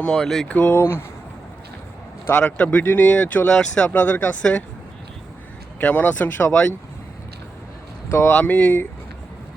আলাইকুম তার একটা ভিডিও নিয়ে চলে আসছে আপনাদের কাছে। কেমন আছেন সবাই? তো আমি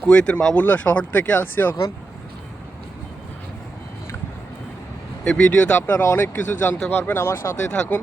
কুয়েতের মাবুল্লা শহর থেকে আসছি এখন। এই ভিডিওতে আপনারা অনেক কিছু জানতে পারবেন, আমার সাথেই থাকুন।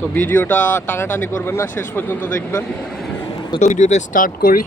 তো ভিডিওটা টানাটানি করবেন না, শেষ পর্যন্ত দেখবেন। তো ভিডিওটা স্টার্ট করি।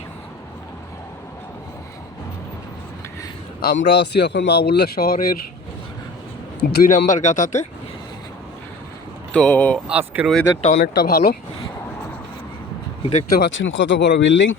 আমরা আছি এখন মাবুল্লা শহরের দুই নাম্বার গাথাতে। তো আজকের ওয়েদারটা অনেকটা ভালো। দেখতে পাচ্ছেন কত বড় বিল্ডিং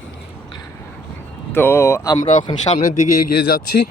তো আমরা ওখানে সামনের দিকে এগিয়ে যাচ্ছি।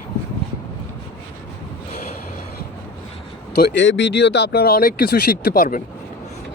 তো এই ভিডিওতে আপনারা অনেক কিছু শিখতে পারবেন।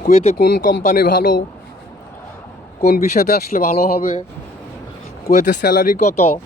কুয়েতে কোন কোম্পানি ভালো, কোন বিষয়তে আসলে ভালো হবে, কুয়েতে স্যালারি কত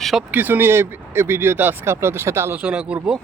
সব কিছু নিয়ে এই- ভিডিওতে আজকে আপনাদের সাথে আলোচনা করব।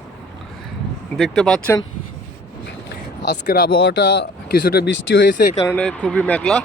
দেখতে পাচ্ছেন, আজকের আবহাওয়াটা কিছুটা বৃষ্টি হয়েছে এই কারণে খুবই মেঘলা।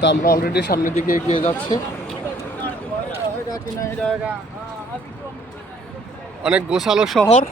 তো আমরা অলরেডি সামনের দিকে এগিয়ে যাচ্ছি। অনেক গোছালো শহর।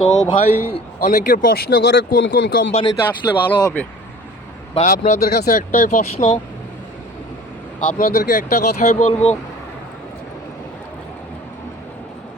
তো ভাই, অনেকের প্রশ্ন করে কোন কোন কোম্পানিতে আসলে ভালো হবে? ভাই আপনাদের কাছে একটাই প্রশ্ন, আপনাদেরকে একটা কথাই বলব।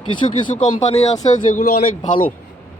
কিছু কিছু কোম্পানি আছে যেগুলো অনেক ভালো,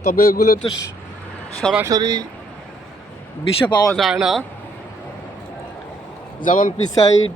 তবে এগুলোতে সরাসরি বিষে পাওয়া যায় না। যেমন পিসাইড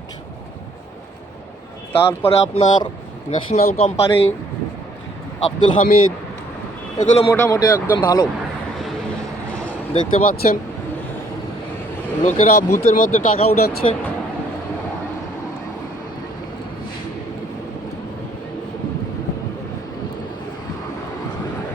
তারপরে আপনার ন্যাশনাল কোম্পানি আব্দুল হামিদ, এগুলো মোটামুটি একদম ভালো। দেখতে পাচ্ছেন? লোকেরা ভূতের মধ্যে টাকা উঠাচ্ছে।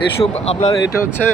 এসব আপনার এটা হচ্ছে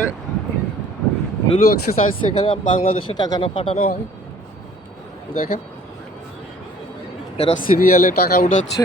লুলু এক্সারসাইজ সেখানে বাংলাদেশে টাকা না পাঠানো হয়। দেখেন, এরা সিরিয়ালে টাকা উঠাচ্ছে।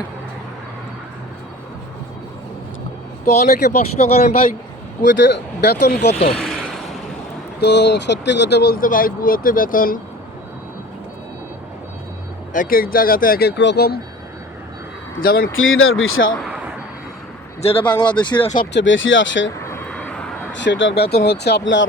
তো অনেকে প্রশ্ন করেন, ভাই, কুয়েতে বেতন কত? তো সত্যি কথা বলতে, ভাই, কুয়েতে বেতন এক এক জায়গাতে এক এক রকম। যেমন ক্লিনার ভিসা যেটা বাংলাদেশিরা সবচেয়ে বেশি আসে, সেটার বেতন হচ্ছে আপনার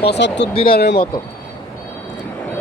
পঁচাত্তর দিনারের মতো,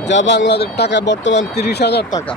যা বাংলাদেশ টাকায় বর্তমান তিরিশ হাজার টাকা।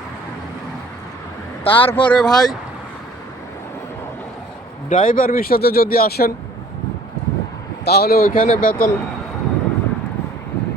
তারপরে ভাই ড্রাইভার বিষয়তে যদি আসেন, তাহলে ওইখানে বেতন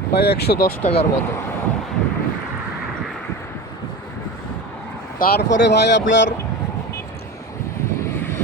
প্রায় একশো দশ টাকার মতো। তারপরে ভাই আপনার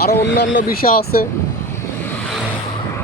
আরও অন্যান্য বিষয় আছে।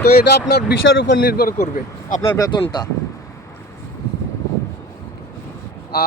তো এটা আপনার বিষয়ের উপর নির্ভর করবে, আপনার বেতনটা।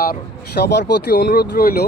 আর সবার প্রতি অনুরোধ রইল,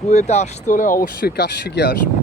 কুয়েতে আসতে হলে অবশ্যই কাজ শিখে আসবে।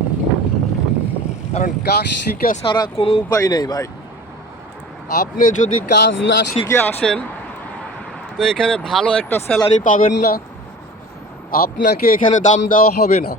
কারণ কাজ শিখা ছাড়া কোনো উপায় নেই ভাই। আপনি যদি কাজ না শিখে আসেন তো এখানে ভালো একটা স্যালারি পাবেন না। আপনাকে এখানে দাম দেওয়া হবে না।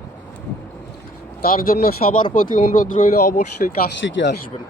তার জন্য সবার প্রতি অনুরোধ রইল অবশ্যই কাজ শিখে আসবেন।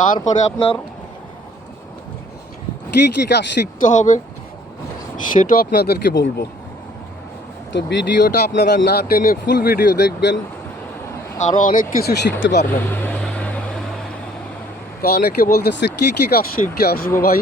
তারপরে আপনার কি কি কাজ শিখতে হবে সেটাও আপনাদেরকে বলব। তো ভিডিওটা আপনারা না টেনে ফুল ভিডিও দেখবেন আরও অনেক কিছু শিখতে পারবেন। তো অনেকে বলতেছে, কি কি কাজ শিখে আসব ভাই?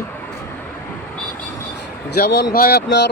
যেমন ভাই আপনার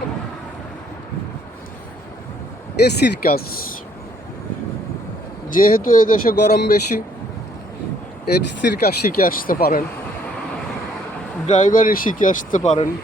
এসির কাজ। যেহেতু এদেশে গরম বেশি, এসির কাজ শিখে আসতে পারেন। ড্রাইভারি শিখে আসতে পারেন।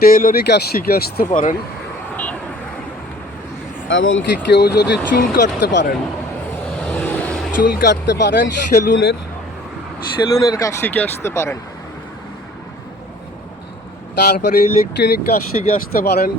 টেলরি কাজ শিখে আসতে পারেন। এমনকি কেউ যদি চুল কাটতে পারেন, চুল কাটতে পারেন সেলুনের সেলুনের কাজ শিখে আসতে পারেন। তারপরে ইলেকট্রনিক কাজ শিখে আসতে পারেন।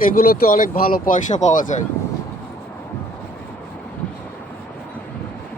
এগুলোতে অনেক ভালো পয়সা পাওয়া যায়।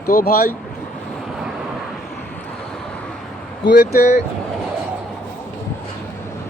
তো ভাই, কুয়েতে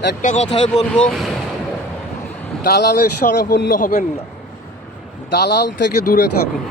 একটা কথাই বলব, দালালের স্বরপূর্ণ হবেন না। দালাল থেকে দূরে থাকুন।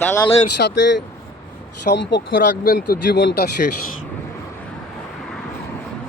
দালালের সাথে সম্পর্ক রাখবেন তো জীবনটা শেষ।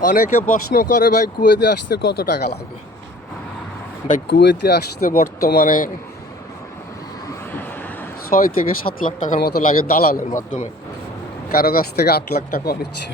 অনেকে প্রশ্ন করে, ভাই, কুয়েতে আসতে কত টাকা লাগে ভাই, কুয়েতে আসতে বর্তমানে ছয় থেকে সাত লাখ টাকার মতো লাগে দালালের মাধ্যমে। কারও কাছ থেকে আট লাখ টাকা নিচ্ছে।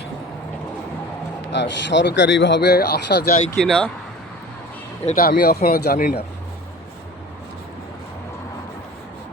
আর সরকারিভাবে আসা যায় কি না, এটা আমি এখনও জানি না।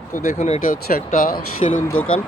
তো দেখুন, এটা হচ্ছে একটা সেলুন দোকান।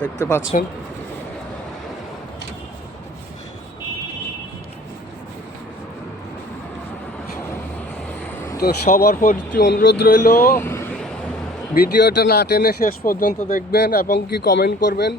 দেখতে পাচ্ছেন? তো সবার প্রতি অনুরোধ রইল, ভিডিওটা না টেনে শেষ পর্যন্ত দেখবেন এবং কি কমেন্ট করবেন,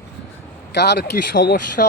কার কি সমস্যা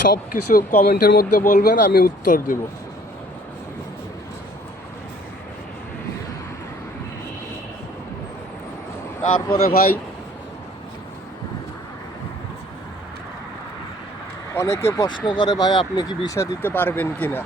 সব কিছু কমেন্টের মধ্যে বলবেন, আমি উত্তর দেব। তারপরে ভাই, অনেকে প্রশ্ন করে, ভাই, আপনি কি ভিসা দিতে পারবেন কি না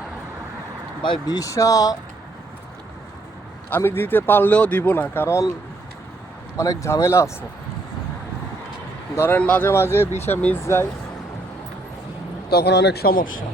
ভাই, ভিসা আমি দিতে পারলেও দিব না, কারণ অনেক ঝামেলা আছে। ধরেন মাঝে মাঝে বিষা মিস যায়, তখন অনেক সমস্যা।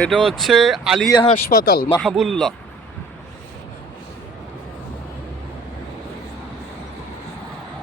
এটা হচ্ছে আলিয়া হাসপাতাল, মাহাবুল্লাহ।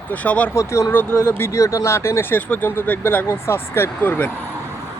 তো সবার প্রতি অনুরোধ রইল, ভিডিওটা না টেনে শেষ পর্যন্ত দেখবেন এবং সাবস্ক্রাইব করবেন।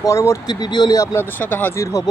পরবর্তী ভিডিও নিয়ে আপনাদের সাথে হাজির হব।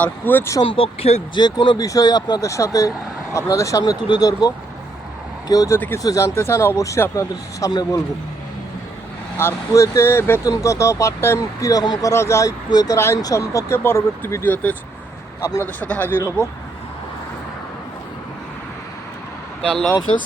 আর কুয়েত সম্পর্কে যে কোনো বিষয়ে আপনাদের সাথে আপনাদের সামনে তুলে ধরবো। কেউ যদি কিছু জানতে চান, অবশ্যই আপনাদের সামনে বলব। আর কুয়েতে বেতন কত পার্ট টাইম কীরকম করা যায়, কুয়েতের আইন সম্পর্কে পরবর্তী ভিডিওতে আপনাদের সাথে হাজির হব। আল্লাহ হাফেজ।